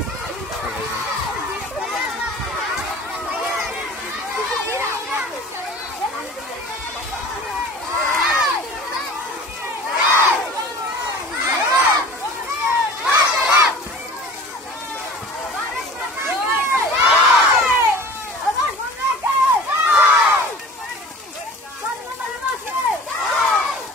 Oh,